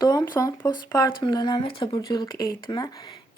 Doğum sonu postpartum dönem ve taburculuk eğitimi.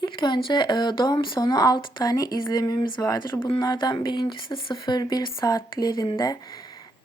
İlk önce e, doğum sonu 6 tane izlemimiz vardır. Bunlardan birincisi 0-1 saatlerinde,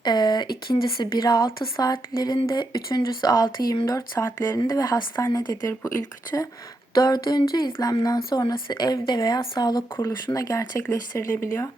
e, ikincisi 1-6 saatlerinde, üçüncüsü 6-24 saatlerinde ve hastanededir bu ilk üçü. Dördüncü izlemden sonrası evde veya sağlık kuruluşunda gerçekleştirilebiliyor.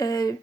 E,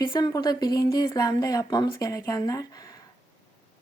bizim burada birinci izlemde yapmamız gerekenler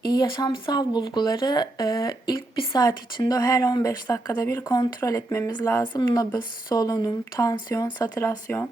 yaşamsal bulguları e, ilk bir saat içinde her 15 dakikada bir kontrol etmemiz lazım. Nabız, solunum, tansiyon, saturasyon.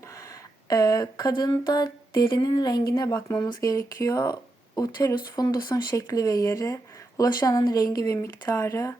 E, kadında derinin rengine bakmamız gerekiyor. Uterus, fundusun şekli ve yeri, loşanın rengi ve miktarı,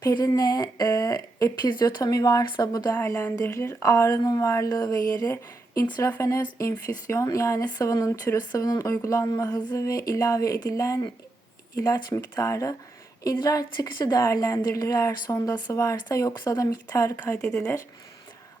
perine, e, epizyotomi varsa bu değerlendirilir. Ağrının varlığı ve yeri, intravenöz infüzyon yani sıvının türü, sıvının uygulanma hızı ve ilave edilen ilaç miktarı, idrar çıkışı değerlendirilir eğer sondası varsa yoksa da miktarı kaydedilir.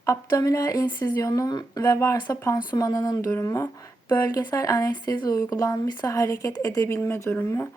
Abdominal insizyonun ve varsa pansumanının durumu, bölgesel anestezi uygulanmışsa hareket edebilme durumu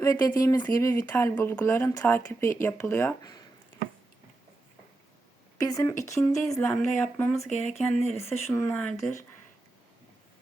ve dediğimiz gibi vital bulguların takibi yapılıyor. Bizim ikinci izlemde yapmamız gerekenler ise şunlardır.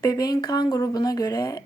Bebeğin kan grubuna göre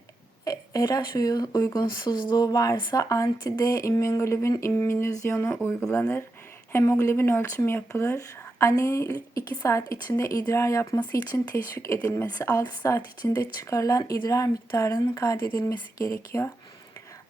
RH uygunsuzluğu varsa anti-D immunoglobulin immünizyonu uygulanır. Hemoglobin ölçümü yapılır. Annenin 2 saat içinde idrar yapması için teşvik edilmesi, 6 saat içinde çıkarılan idrar miktarının kaydedilmesi gerekiyor.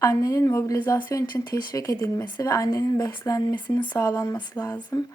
Annenin mobilizasyon için teşvik edilmesi ve annenin beslenmesinin sağlanması lazım.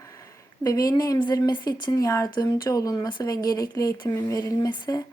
Bebeğin emzirmesi için yardımcı olunması ve gerekli eğitimin verilmesi,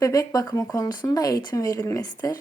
bebek bakımı konusunda eğitim verilmesidir.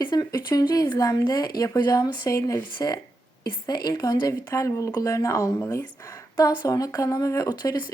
Bizim üçüncü izlemde yapacağımız şeyler ise, ise ilk önce vital bulgularını almalıyız. Daha sonra kanama ve uterus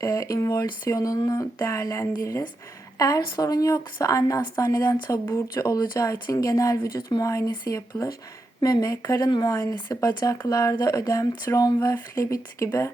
e, involsiyonunu değerlendiririz. Eğer sorun yoksa anne hastaneden taburcu olacağı için genel vücut muayenesi yapılır. Meme, karın muayenesi, bacaklarda ödem, trom ve flebit gibi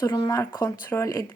durumlar kontrol ed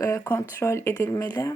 e, kontrol edilmeli.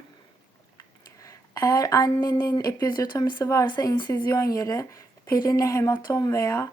Eğer annenin epizyotomisi varsa insizyon yeri perine hematom veya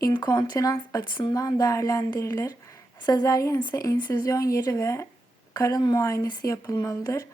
inkontinans açısından değerlendirilir. Sezeryen ise insizyon yeri ve karın muayenesi yapılmalıdır.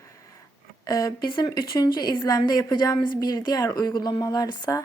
Ee, bizim üçüncü izlemde yapacağımız bir diğer uygulamalar ise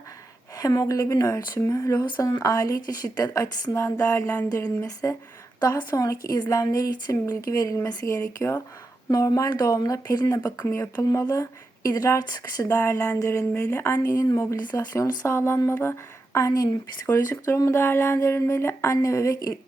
hemoglobin ölçümü, lohusanın aile şiddet açısından değerlendirilmesi, daha sonraki izlemleri için bilgi verilmesi gerekiyor. Normal doğumda perine bakımı yapılmalı, idrar çıkışı değerlendirilmeli, annenin mobilizasyonu sağlanmalı, annenin psikolojik durumu değerlendirilmeli, anne bebek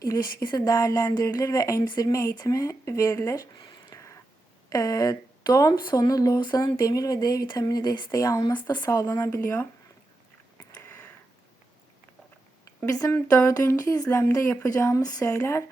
ilişkisi değerlendirilir ve emzirme eğitimi verilir. Ee, doğum sonu lohusanın demir ve D vitamini desteği alması da sağlanabiliyor. Bizim dördüncü izlemde yapacağımız şeyler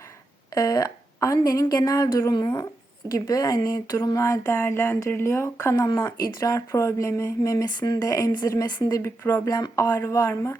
e, annenin genel durumu gibi hani durumlar değerlendiriliyor. Kanama, idrar problemi, memesinde, emzirmesinde bir problem, ağrı var mı?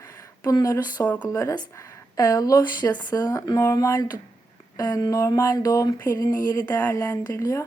Bunları sorgularız. E, loşyası, normal e, normal doğum perine yeri değerlendiriliyor.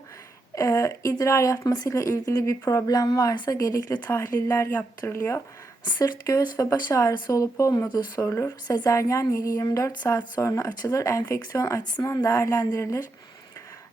E, idrar yapmasıyla ilgili bir problem varsa gerekli tahliller yaptırılıyor. Sırt, göğüs ve baş ağrısı olup olmadığı sorulur. Sezeryen yeri 24 saat sonra açılır. Enfeksiyon açısından değerlendirilir.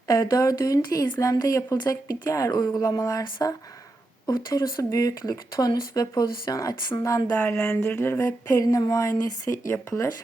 E, dördüncü izlemde yapılacak bir diğer uygulamalarsa uterusu büyüklük, tonüs ve pozisyon açısından değerlendirilir ve perine muayenesi yapılır.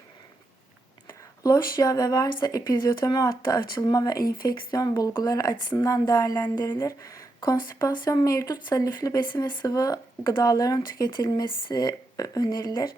Loşya ve varsa epizyotomi hattı açılma ve enfeksiyon bulguları açısından değerlendirilir. Konstipasyon mevcutsa lifli besin ve sıvı gıdaların tüketilmesi önerilir.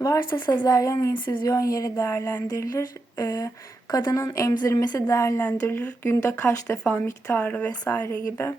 Varsa sezeryan insizyon yeri değerlendirilir. Ee, kadının emzirmesi değerlendirilir. Günde kaç defa miktarı vesaire gibi.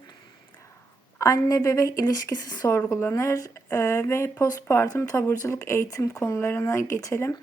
Anne bebek ilişkisi sorgulanır ee, ve postpartum taburculuk eğitim konularına geçelim.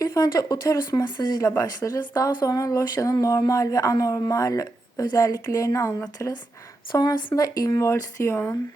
İlk önce uterus masajıyla başlarız. Daha sonra loşanın normal ve anormal özelliklerini anlatırız. Sonrasında involsiyon,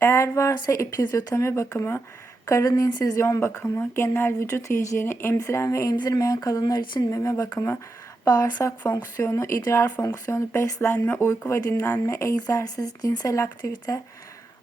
eğer varsa epizyotomi bakımı, karın insizyon bakımı, genel vücut hijyeni, emziren ve emzirmeyen kadınlar için meme bakımı, bağırsak fonksiyonu, idrar fonksiyonu, beslenme, uyku ve dinlenme, egzersiz, cinsel aktivite,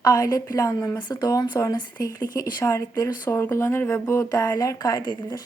aile planlaması, doğum sonrası tehlike işaretleri sorgulanır ve bu değerler kaydedilir.